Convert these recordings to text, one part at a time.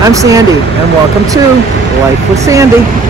I'm Sandy, and welcome to Life with Sandy.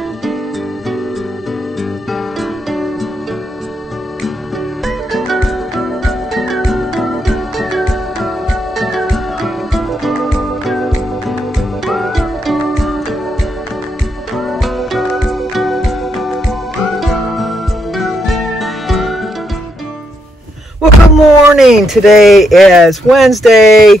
Good morning. Today is Wednesday,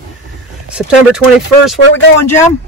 September 21st. Where are we going, Jim?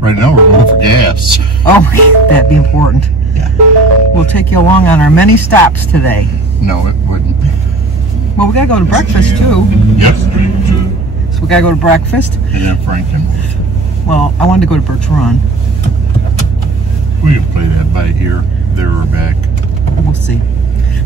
Right now we're going for gas. Oh, that'd be important. Yeah. We'll take you along on our many stops today. No, it wouldn't. Well, we gotta go to breakfast too. Yep. So we gotta go to breakfast. And then Franken. Well, I wanted to go to Birch Run. We can play that by ear, there or back.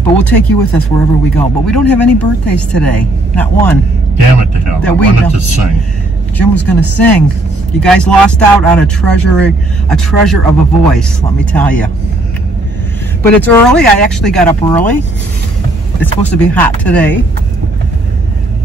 But we'll take you with us wherever we go. But we don't have any birthdays today. Not one. Damn it to hell. That I we wanted know. to sing. Jim was gonna sing. You guys lost out on a treasure, a treasure of a voice, let me tell you. But it's early. I actually got up early. It's supposed to be hot today.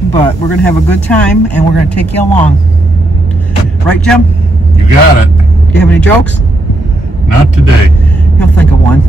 But we're gonna have a good time and we're gonna take you along. Right, Jim? You got it. Do you have any jokes? Not today. He'll think of one.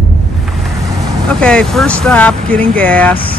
Okay, first stop, getting gas.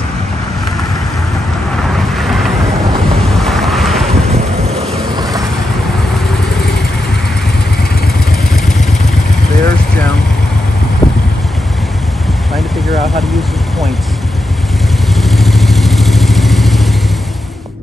There's Jim. Trying to figure out how to use his points.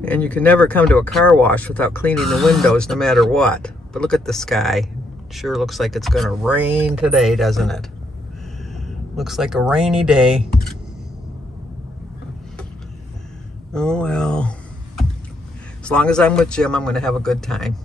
And you can never come to a car wash without cleaning the windows no matter what. But look at the sky. Sure looks like it's gonna rain today, doesn't it? Looks like a rainy day. Oh well. As long as I'm with Jim, I'm gonna have a good time.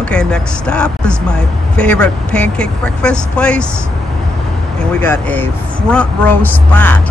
Okay, next stop is my favorite pancake breakfast place. And we got a front row spot.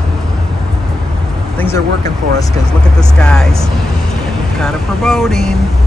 Things are working for us because look at the skies. It's kind of foreboding.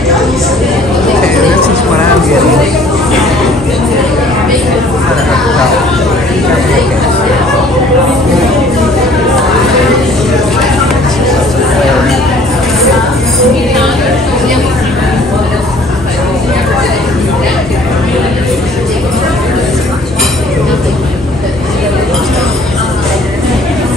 Okay, this is what I'm getting. Kind of hard to tell.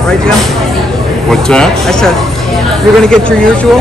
Right, Jim? What's that? I said, you're going to get your usual?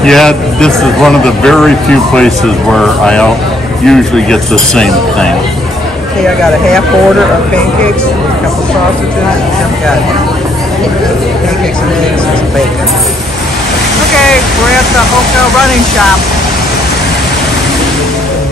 Yeah, this is one of the very few places where I usually get the same thing. Okay, I got a half order of pancakes, a couple sausages, and I've got pancakes and eggs and some bacon. Okay, we're at the Hotel Running Shop.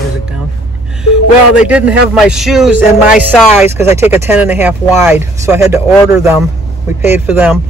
Music down. Well, they didn't have my shoes in my size because I take a 10 and a half wide, so I had to order them. We paid for them.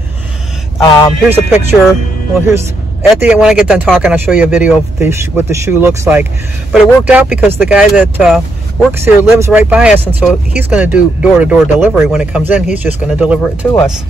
Um, here's a picture. Well, here's at the end when I get done talking, I'll show you a video of the sh- what the shoe looks like. But it worked out because the guy that uh, works here lives right by us, and so he's going to do door-to-door delivery when it comes in. He's just going to deliver it to us.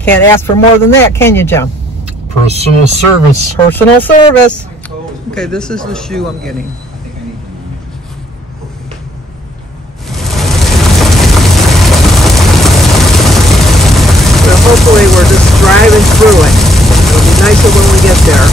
Can't ask for more than that, can you, John? Personal service. Personal service. Okay, this is the shoe I'm getting. So hopefully we're just driving through it. It'll be nicer when we there.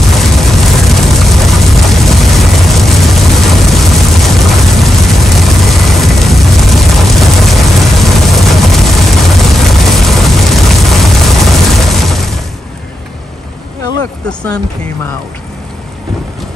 Look, the sun came out.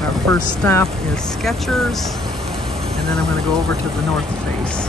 Our first stop is Skechers, and then I'm going to go over to the North Face.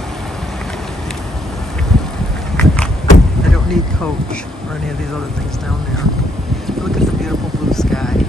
I don't need Coach or any of these other things down there. Look at the beautiful blue sky.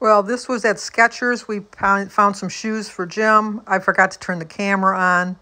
Well, this was at Skechers. We found found some shoes for Jim. I forgot to turn the camera on.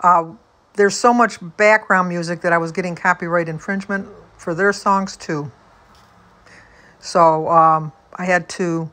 Uh, there's so much background music that I was getting copyright infringement for their songs too. So um, I had to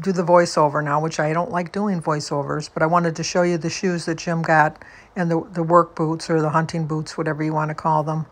do the voiceover now, which I don't like doing voiceovers, but I wanted to show you the shoes that Jim got and the, the work boots or the hunting boots, whatever you want to call them.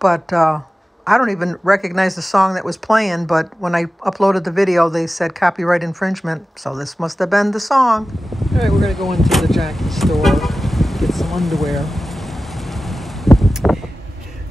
But uh, I don't even recognize the song that was playing, but when I uploaded the video, they said copyright infringement, so this must have been the song. All right, we're going to go into the jockey store. Get some underwear.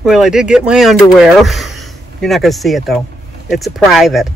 Well, I did get my underwear. You're not going to see it though. It's a private.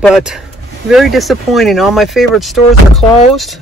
But very disappointing. All my favorite stores are closed.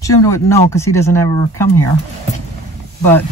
Jim wouldn't know because he doesn't ever come here. But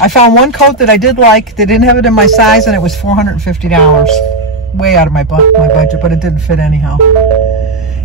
I found one coat that I did like. They didn't have it in my size and it was $450. Way out of my, bu my budget, but it didn't fit anyhow.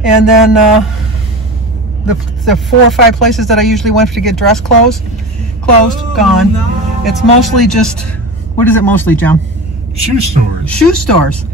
And then uh, the, the four or five places that I usually went to get dress clothes, closed, gone. It's mostly just, what is it mostly, Jim? Shoe stores. Shoe stores.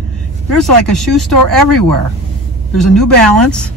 There's like a shoe store everywhere. There's a New Balance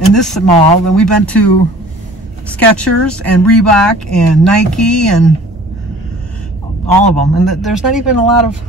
in this mall. Then we've been to Skechers and Reebok and Nike and all of them. And there's not even a lot of,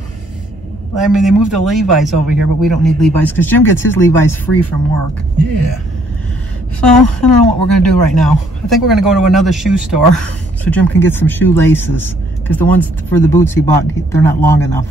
I mean, they moved the Levi's over here, but we don't need Levi's because Jim gets his Levi's free from work. Yeah. So I don't know what we're going to do right now. I think we're going to go to another shoe store so Jim can get some shoelaces because the ones for the boots he bought, they're not long enough.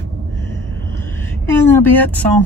And that'll be it. So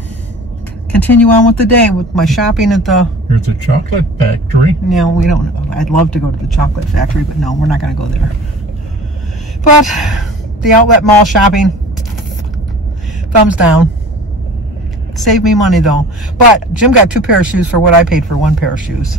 continue on with the day with my shopping at the... There's a chocolate factory. No, we don't. I'd love to go to the chocolate factory, but no, we're not going to go there. But the outlet mall shopping, thumbs down. Save me money though. But Jim got two pair of shoes for what I paid for one pair of shoes.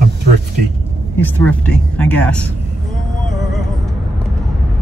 I'm thrifty. He's thrifty, I guess.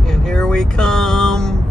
And here we come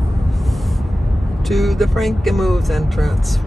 to the Frankenmuth entrance.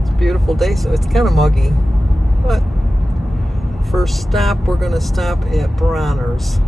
It's a beautiful day, so it's kind of muggy. But first stop, we're going to stop at Bronner's.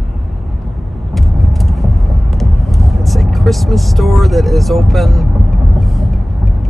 It's a Christmas store that is open,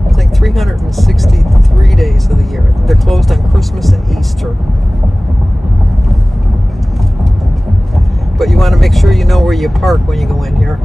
I think, 363 days of the year. They're closed on Christmas and Easter. but you want to make sure you know where you park when you go in here.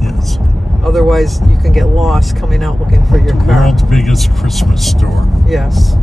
Yes. Otherwise, you can get lost coming out looking for your car. the car. World's biggest Christmas store. Yes.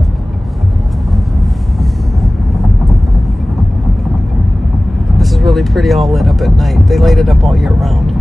This is really pretty all lit up at night. They light it up all year round.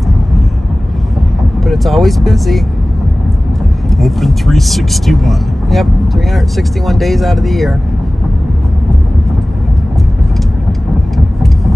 But it's always busy. Open 361. Yep, 361 days out of the year.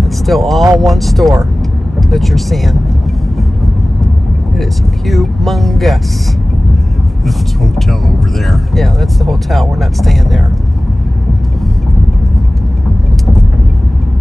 It's still all one store that you're seeing. It is humongous. That's the hotel over there. Yeah, that's the hotel. We're not staying there.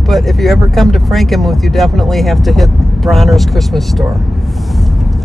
But if you ever come to Frankenmuth, you definitely have to hit Bronner's Christmas store.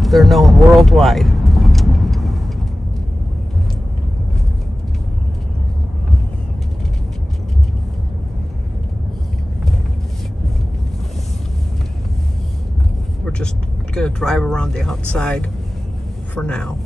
They're known worldwide. We're just drive around the outside for now.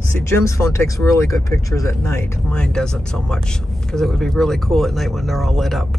See, Jim's phone takes really good pictures at night. Mine doesn't so much because it would be really cool at night when they're all lit up.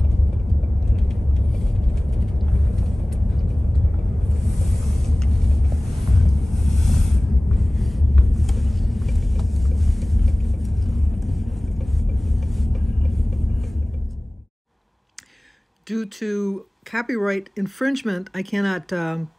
Due to copyright infringement, I cannot um,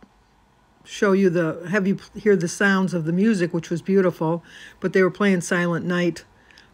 show you the have you hear the sounds of the music, which was beautiful. But they were playing Silent Night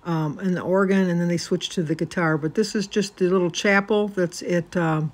um, and the organ, and then they switched to the guitar. But this is just the little chapel that's at um,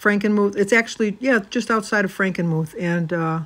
Frankenmuth. It's actually yeah, just outside of Frankenmuth, and uh,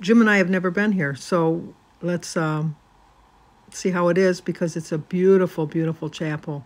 Jim and I have never been here, so let's um, see how it is because it's a beautiful, beautiful chapel.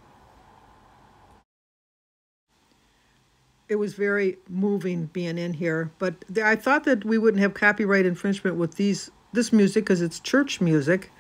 It was very moving being in here. But I thought that we wouldn't have copyright infringement with these this music because it's church music,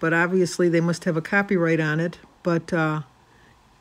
but obviously they must have a copyright on it. But uh,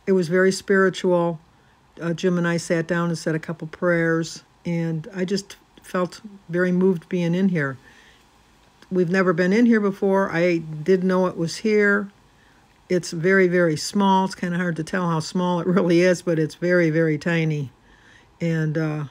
it was very spiritual. Uh, Jim and I sat down and said a couple prayers, and I just felt very moved being in here. We've never been in here before. I didn't know it was here. It's very, very small. It's kind of hard to tell how small it really is, but it's very, very tiny and uh,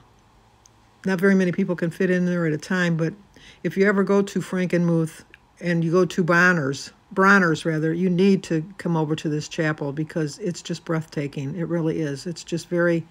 not very many people can fit in there at a time. But if you ever go to Frankenmuth and you go to Bonner's, Bronner's rather, you need to come over to this chapel because it's just breathtaking. It really is. It's just very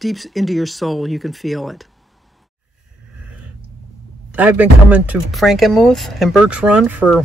deep into your soul. You can feel it. I've been coming to Frankenmuth and Birch Run for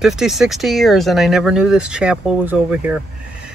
50, 60 years, and I never knew this chapel was over here.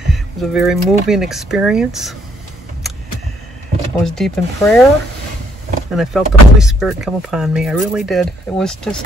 It was a very moving experience. I was deep in prayer, and I felt the Holy Spirit come upon me. I really did. It was just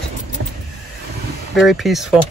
very peaceful.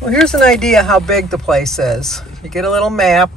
Well, here's an idea how big the place is. You get a little map.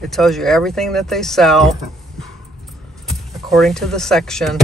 It tells you everything that they sell according to the section.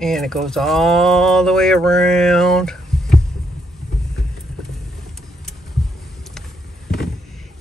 And it goes all the way around.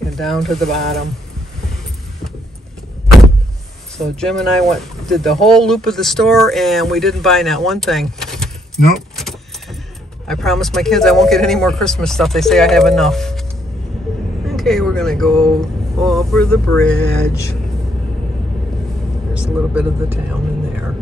And down to the bottom. So Jim and I went did the whole loop of the store and we didn't buy not one thing. Nope. I promised my kids I won't get any more Christmas stuff. They say I have enough. Okay, we're gonna go over the bridge. There's a little bit of the town in there.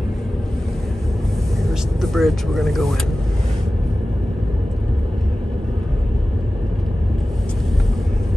Here's the bridge we're gonna go in.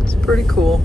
It's pretty cool.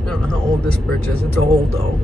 I don't know how old this bridge is. It's old though.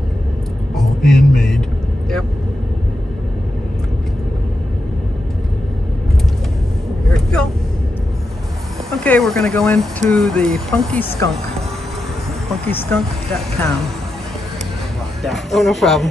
All handmade. Yep. Here we go. Okay, we're gonna go into the Funky Skunk. FunkySkunk.com. Yeah. Oh, no problem.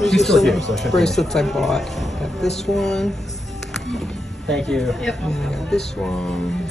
These She's still here, so bracelets I bought. Got this one. Thank you. and got this one.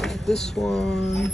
Got This one.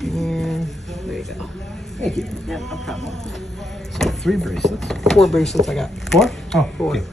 And there you go. Thank you. So three bracelets. Four bracelets I got. Four? Oh, Four. okay.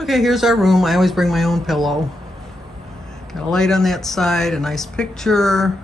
Okay, here's our room. I always bring my own pillow. Got a light on that side, a nice picture,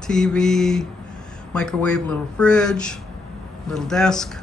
TV, microwave, little fridge, little desk,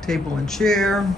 table and chair,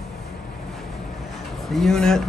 the unit.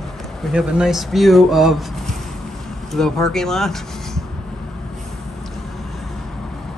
We have a nice view of the parking lot.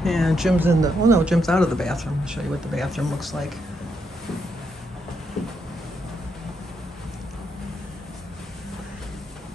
And Jim's in the, oh no, Jim's out of the bathroom. I'll show you what the bathroom looks like.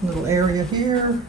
little area here.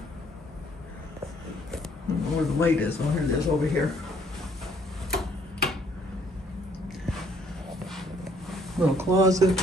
I don't know where the light is. Oh, here it is over here. Little closet.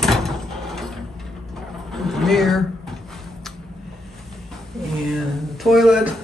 Mirror. And toilet.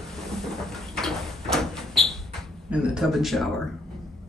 And the tub and shower.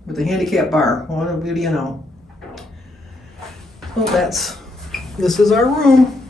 With a handicap bar. What, do you know? Well, that's, this is our room.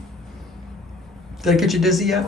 Did I get you dizzy yet?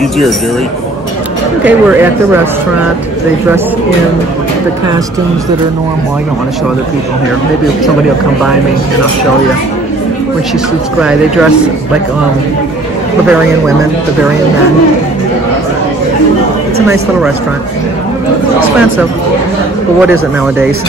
He's here, Jerry. Okay, we're at the restaurant. They dress in the costumes that are normal. I don't want to show other people here. Maybe somebody will come by me and I'll show you. When she subscribe, they dress like um, Bavarian women, Bavarian men. It's a nice little restaurant. Expensive, but what is it nowadays?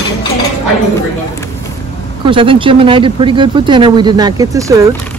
Of course, I think Jim and I did pretty good for dinner. We did not get the dessert.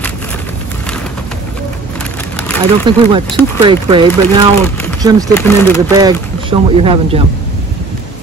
I don't think we went too cray cray, but now Jim's dipping into the bag. Show them what you're having, Jim.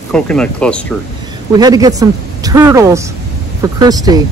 Coconut cluster. We had to get some turtles for Christy,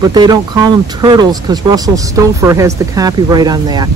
but they don't call them turtles because Russell Stover has the copyright on that.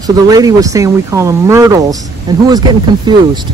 So the lady was saying we call them myrtles, and who was getting confused?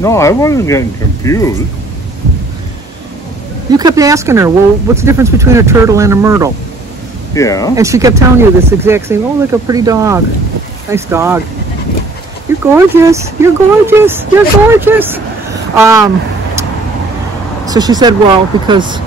No, I wasn't getting confused. You kept asking her, well, what's the difference between a turtle and a myrtle? Yeah. And she kept telling you this exact same, oh, like a pretty dog. Nice dog. You're gorgeous. You're gorgeous. You're gorgeous. Um, so she said, well, because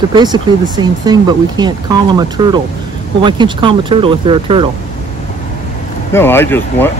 they're basically the same thing, but we can't call them a turtle. Well, why can't you call them a turtle if they're a turtle? No, I just wa-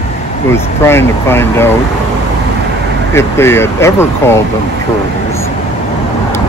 was trying to find out if they had ever called them turtles,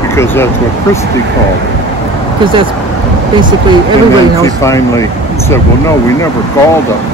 because that's what Christy called them. Because that's basically everybody and then knows. she finally said, "Well, no, we never called them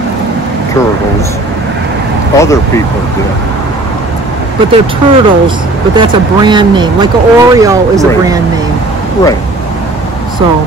turtles. Other people did." But they're turtles, but that's a brand name. Like Oreo is a brand name. Right. So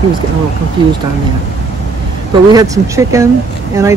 he was getting a little confused on that. But we had some chicken, and I,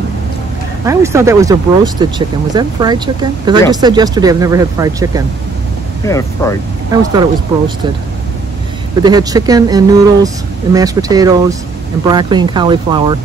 I always thought that was a roasted chicken. Was that fried chicken? Because I just said yesterday I've never had fried chicken. Yeah, fried. I always thought it was roasted. But they had chicken and noodles and mashed potatoes and broccoli and cauliflower.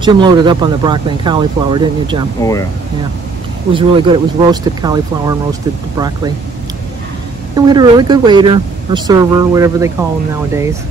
Jim loaded up on the broccoli and cauliflower, didn't you, Jim? Oh yeah. Yeah. It was really good. It was roasted cauliflower and roasted broccoli. And we had a really good waiter or server, whatever they call them nowadays.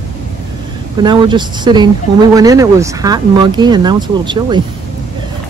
But now we're just sitting. When we went in, it was hot and muggy, and now it's a little chilly.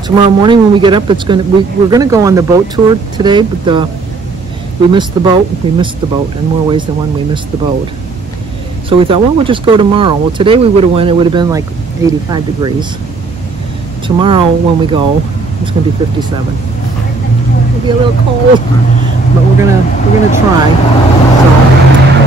Tomorrow morning when we get up, it's gonna we, we're gonna go on the boat tour today, but the we missed the boat. We missed the boat in more ways than one. We missed the boat. So we thought, well, we'll just go tomorrow. Well, today we would have went. It would have been like 85 degrees. Tomorrow when we go, it's gonna be 57 it'll be a little cold, but we're gonna we're gonna try.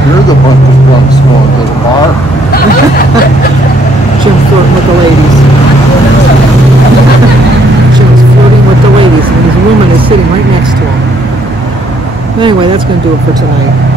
You're the bunch of drunks going to the bar. Jim flirting with the ladies. Jim's flirting with the ladies, and his woman is sitting right next to him. Anyway, that's gonna do it for tonight.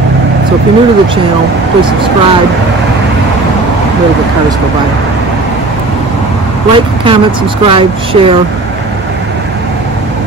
So if you're new to the channel, please subscribe. Where the cars go by. Like, comment, subscribe, share,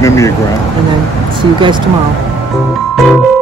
Mimeograph. and then see you guys tomorrow.